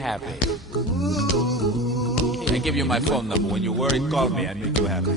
Happy. I give you my phone number. When you're worried, call me. I make you happy.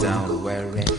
Don't worry.